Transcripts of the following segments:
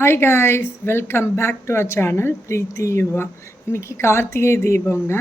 Hi guys welcome back to our channel Preethi Yuva இன்னைக்கு கார்த்திகை தீபங்க.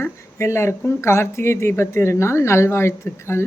எல்லாருக்கும் கார்த்திகை தீப திருநாள் நல்வாழ்த்துக்கள்.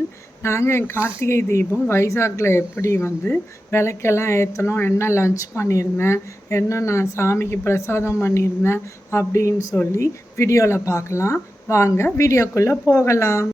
நாங்கள் என் கார்த்திகை தீபம் வைசாக்கில் எப்படி வந்து விளக்கெல்லாம் ஏற்றணும் என்ன லஞ்ச் பண்ணியிருந்தேன் என்ன நான் சாமிக்கு பிரசாதம் பண்ணியிருந்தேன் அப்படின்னு சொல்லி வீடியோவில் பார்க்கலாம். வாங்க வீடியோக்குள்ளே போகலாம்.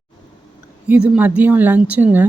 இது மதியம் லஞ்சுங்க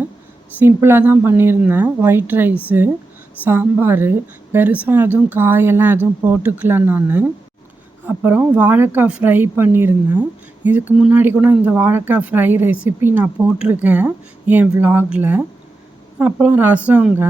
சிம்பிளாக தான் பண்ணியிருந்தேன். ஒயிட் ரைஸு சாம்பார் பெருசாக எதுவும் காயெல்லாம் எதுவும் போட்டுக்கல நான். அப்புறம் வாழைக்காய் ஃப்ரை பண்ணியிருந்தேன். இதுக்கு முன்னாடி கூட இந்த வாழைக்காய் ஃப்ரை ரெசிபி நான் போட்டிருக்கேன் என் விலாகில் அப்புறம் ரசங்க.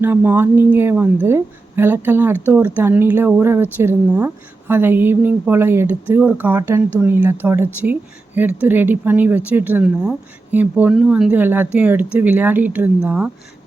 நான் மார்னிங்கே வந்து விளக்கெல்லாம் எடுத்து ஒரு தண்ணியில் ஊற வச்சுருந்தேன் அதை ஈவினிங் போல் எடுத்து ஒரு காட்டன் துணியில் தொடச்சி எடுத்து ரெடி பண்ணி வச்சிட்ருந்தோம் என் பொண்ணு வந்து எல்லாத்தையும் எடுத்து விளையாடிட்டு இருந்தா.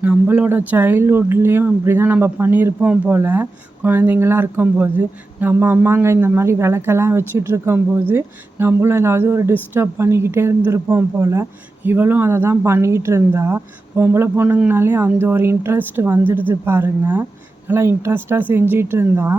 நம்மளோட சைல்ட்ஹுட்லேயும் இப்படி தான் நம்ம பண்ணியிருப்போம் போல் குழந்தைங்களாம் இருக்கும்போது. நம்ம அம்மாங்க இந்த மாதிரி விளக்கெல்லாம் வச்சிட்ருக்கும்போது நம்மளும் ஏதாவது ஒரு டிஸ்டர்ப் பண்ணிக்கிட்டே இருந்திருப்போம் போல். இவளும் அதை தான் பண்ணிக்கிட்டு இருந்தா. பொம்பளை பொண்ணுங்கனாலே அந்த ஒரு இன்ட்ரெஸ்ட் வந்துடுது பாருங்கள் நல்லா இன்ட்ரெஸ்ட்டாக செஞ்சிட்டு இருந்தா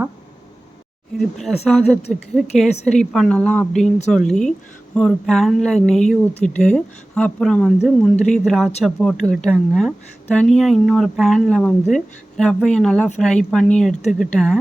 இது பிரசாதத்துக்கு கேசரி பண்ணலாம் அப்படின்னு சொல்லி ஒரு பேனில் நெய் ஊற்றிட்டு அப்புறம் வந்து முந்திரி திராட்சை போட்டுக்கிட்டேங்க. தனியாக இன்னொரு பேனில் வந்து ரவையை நல்லா ஃப்ரை பண்ணி எடுத்துக்கிட்டேன்.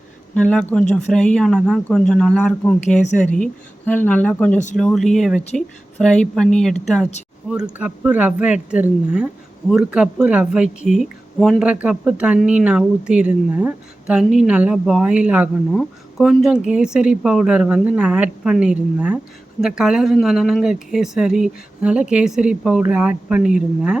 நல்லா கொஞ்சம் ஃப்ரை ஆனால் தான் கொஞ்சம் நல்லாயிருக்கும் கேசரி. அதில் நல்லா கொஞ்சம் ஸ்லோலியே வச்சு ஃப்ரை பண்ணி எடுத்தாச்சு. ஒரு கப்பு ரவை எடுத்திருந்தேன். ஒரு கப்பு ரவைக்கு ஒன்றரை கப்பு தண்ணி நான் ஊற்றிருந்தேன் தண்ணி நல்லா பாயில் ஆகணும். கொஞ்சம் கேசரி பவுடர் வந்து நான் ஆட் பண்ணியிருந்தேன். அந்த கலர் இருந்தால் தானேங்க கேசரி அதனால் கேசரி பவுடர் ஆட் பண்ணியிருந்தேன்.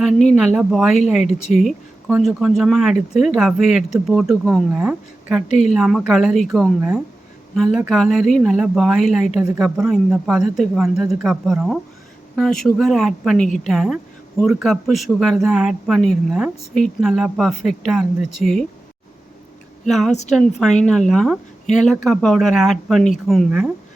தண்ணி நல்லா பாயில் ஆகிடுச்சி கொஞ்சம் கொஞ்சமாக எடுத்து ரவையை எடுத்து போட்டுக்கோங்க. கட்டி இல்லாமல் கலரிக்கோங்க நல்லா கலரி நல்லா பாயில் ஆகிட்டதுக்கப்புறம் இந்த பதத்துக்கு வந்ததுக்கப்புறம் நான் சுகர் ஆட் பண்ணிக்கிட்டேன். ஒரு கப்பு சுகர் தான் ஆட் பண்ணியிருந்தேன். ஸ்வீட் நல்லா பர்ஃபெக்டாக இருந்துச்சு. லாஸ்ட் அண்ட் ஃபைனலாக ஏலக்காய் பவுடர் ஆட் பண்ணிக்கோங்க.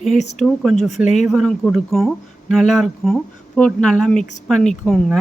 டேஸ்ட்டும் கொஞ்சம் ஃப்ளேவரும் கொடுக்கும். நல்லாயிருக்கும் போட்டு நல்லா மிக்ஸ் பண்ணிக்கோங்க.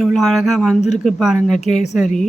எவ்வளோ அழகாக வந்திருக்கு பாருங்கள் கேசரி.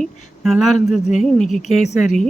நல்லா இருந்தது. இன்றைக்கி கேசரி.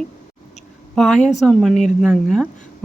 பாயாசம் பண்ணியிருந்தேங்க.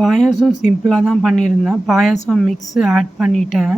பாயாசம் சிம்பிளாக தான் பண்ணியிருந்தேன். பாயாசம் மிக்ஸு ஆட் பண்ணிட்டேன்.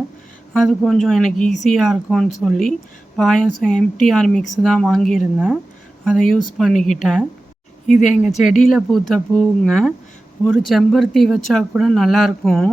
அது கொஞ்சம் எனக்கு ஈஸியாக இருக்கும்னு சொல்லி பாயாசம் எம்டிஆர் மிக்ஸ் தான் வாங்கியிருந்தேன். அதை யூஸ் பண்ணிக்கிட்டேன். இது எங்கள் செடியில் பூத்த பூவுங்க. ஒரு செம்பருத்தி வச்சா கூட நல்லாயிருக்கும்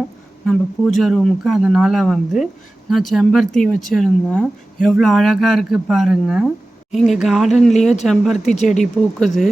நம்ம பூஜை ரூமுக்கு அதனால் வந்து நான் செம்பருத்தி வச்சுருந்தேன். எவ்வளோ அழகாக இருக்குது பாருங்கள் எங்கள் கார்டன்லேயே செம்பருத்தி செடி பூக்குது.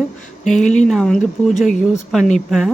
டெய்லி நான் வந்து பூஜைக்கு யூஸ் பண்ணிப்பேன்.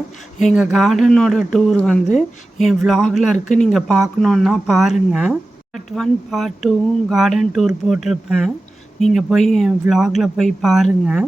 எங்கள் கார்டனோட டூர் வந்து என் vlogல இருக்குது நீங்கள் பார்க்கணுன்னா பாருங்கள் பார்ட் ஒன் பார்ட் டூவும் கார்டன் டூர் போட்டிருப்பேன். நீங்கள் போய் என் vlogல போய் பாருங்கள்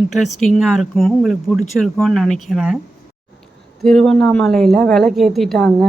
இன்ட்ரெஸ்டிங்காக இருக்கும். உங்களுக்கு பிடிச்சிருக்கும்னு நினைக்கிறேன். திருவண்ணாமலையில் விளக்கேற்றிட்டாங்க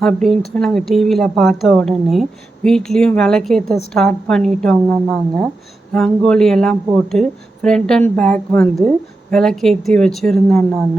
அப்படின்ட்டு சொல்லி நாங்கள் டிவியில் பார்த்த உடனே வீட்லேயும் விளக்கேற்ற ஸ்டார்ட் பண்ணிட்டோங்க நாங்கள் ரங்கோலி எல்லாம் போட்டு ஃப்ரண்ட் அண்ட் பேக் வந்து விளக்கேற்றி வச்சுருந்தேன் நான்.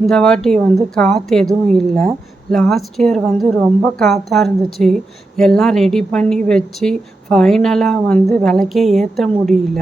இந்த வாட்டி வந்து காற்று எதுவும் இல்லை. லாஸ்ட் இயர் வந்து ரொம்ப காற்றாக இருந்துச்சு. எல்லாம் ரெடி பண்ணி வச்சு ஃபைனலாக வந்து விளக்கே ஏற்ற முடியல.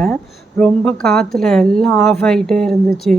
ரொம்ப காற்றுல எல்லாம் ஆஃப் ஆகிட்டே இருந்துச்சு.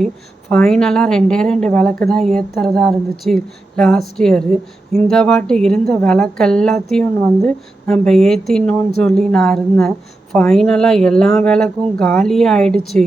ஃபைனலாக ரெண்டே ரெண்டு விளக்கு தான் ஏற்றுறதா இருந்துச்சு லாஸ்ட் இயரு இந்த வாட்டி இருந்த விளக்கு எல்லாத்தையும் வந்து நம்ம ஏற்றினோன்னு சொல்லி நான் இருந்தேன். ஃபைனலாக எல்லா விளக்கும் காலியாக ஆயிடுச்சு.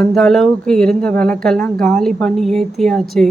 அந்த அளவுக்கு இருந்த விளக்கெல்லாம் காலி பண்ணி ஏற்றியாச்சு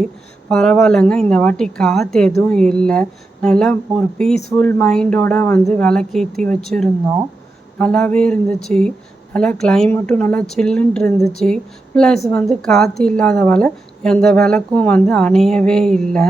பரவாயில்லைங்க இந்த வாட்டி காற்று எதுவும் இல்லை. நல்லா ஒரு பீஸ்ஃபுல் மைண்டோட வந்து விளக்கேற்றி வச்சுருந்தோம். நல்லாவே இருந்துச்சு. நல்லா கிளைமேட்டும் நல்லா சில்லுன்ட்டு இருந்துச்சு. ப்ளஸ் வந்து காற்று இல்லாதவால் எந்த விளக்கும் வந்து அணையவே இல்லை.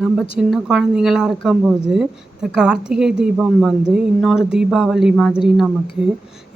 நம்ம சின்ன குழந்தைங்களா இருக்கும்போது இந்த கார்த்திகை தீபம் வந்து இன்னொரு தீபாவளி மாதிரி நமக்கு.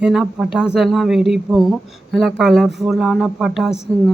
ஏன்னா பட்டாசெல்லாம் வெடிப்போம். நல்லா கலர்ஃபுல்லான பட்டாசுங்க.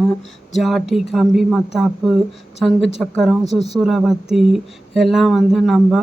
ஜாட்டி கம்பி மத்தாப்பு சங்கு சக்கரம் சுசுரவத்தி எல்லாம் வந்து நம்ம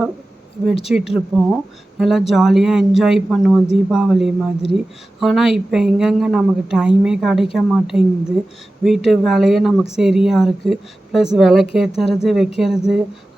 வெடிச்சிட்ருப்போம் நல்லா ஜாலியாக என்ஜாய் பண்ணுவோம் தீபாவளி மாதிரி. ஆனால் இப்போ எங்கெங்கே நமக்கு டைமே கிடைக்க மாட்டேங்குது. வீட்டு வேலையே நமக்கு சரியா இருக்குது ப்ளஸ் விளக்கேத்துறது வைக்கிறது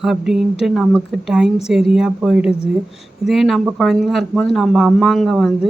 அப்படின்ட்டு நமக்கு டைம் சரியாக போயிடுது. இதே நம்ம குழந்தைங்களா இருக்கும்போது நம்ம அம்மாங்க வந்து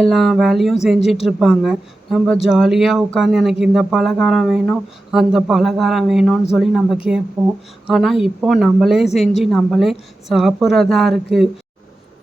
எல்லா வேலையும் செஞ்சிட்ருப்பாங்க. நம்ம ஜாலியாக உட்காந்து எனக்கு இந்த பலகாரம் வேணும் அந்த பலகாரம் வேணும்னு சொல்லி நம்ம கேட்போம். ஆனால் இப்போது நம்மளே செஞ்சு நம்மளே சாப்பிட்றதா இருக்குது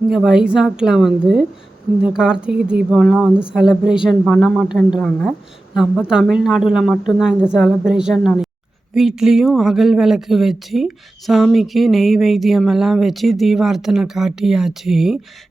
இங்கே வைசாக்கில் வந்து இந்த கார்த்திகை தீபம்லாம் வந்து செலப்ரேஷன் பண்ண மாட்டேன்றாங்க. நம்ம தமிழ்நாடுல மட்டும்தான் இந்த செலப்ரேஷன் நினை வீட்லேயும் அகல் விளக்கு வச்சு சாமிக்கு நெய் வைத்தியமெல்லாம் வச்சு தீபார்த்தனை காட்டியாச்சு.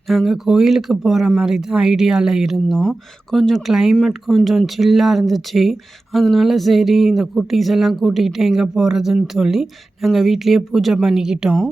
நாங்கள் கோயிலுக்கு போகிற மாதிரி தான் ஐடியாவில் இருந்தோம். கொஞ்சம் கிளைமேட் கொஞ்சம் சில்லாக இருந்துச்சு. அதனால சரி இந்த குட்டீஸ் எல்லாம் கூட்டிக்கிட்டு எங்கே போகிறதுன்னு சொல்லி நாங்கள் வீட்லேயே பூஜை பண்ணிக்கிட்டோம்.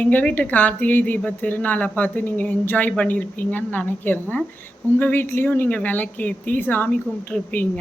எங்கள் வீட்டு கார்த்திகை தீப திருநாளை பார்த்து நீங்கள் என்ஜாய் பண்ணியிருப்பீங்கன்னு நினைக்கிறேன். உங்கள் வீட்லேயும் நீங்கள் விளக்கேற்றி சாமி கும்பிட்ருப்பீங்க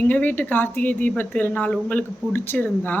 எங்கள் வீட்டு கார்த்திகை தீப திருநாள் உங்களுக்கு பிடிச்சிருந்தா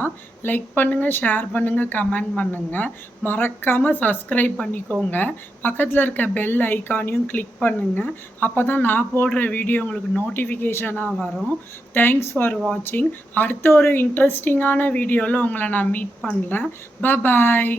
லைக் பண்ணுங்கள் ஷேர் பண்ணுங்கள் கமெண்ட் பண்ணுங்கள் மறக்காமல் சப்ஸ்கிரைப் பண்ணிக்கோங்க. பக்கத்தில் இருக்க பெல் ஐக்கானையும் கிளிக் பண்ணுங்கள் அப்போ தான் நான் போடுற வீடியோ உங்களுக்கு நோட்டிஃபிகேஷனாக வரும். தேங்க்ஸ் ஃபார் வாட்சிங் அடுத்த ஒரு இன்ட்ரெஸ்டிங்கான வீடியோவில் உங்களை நான் மீட் பண்ணுறேன் பாய்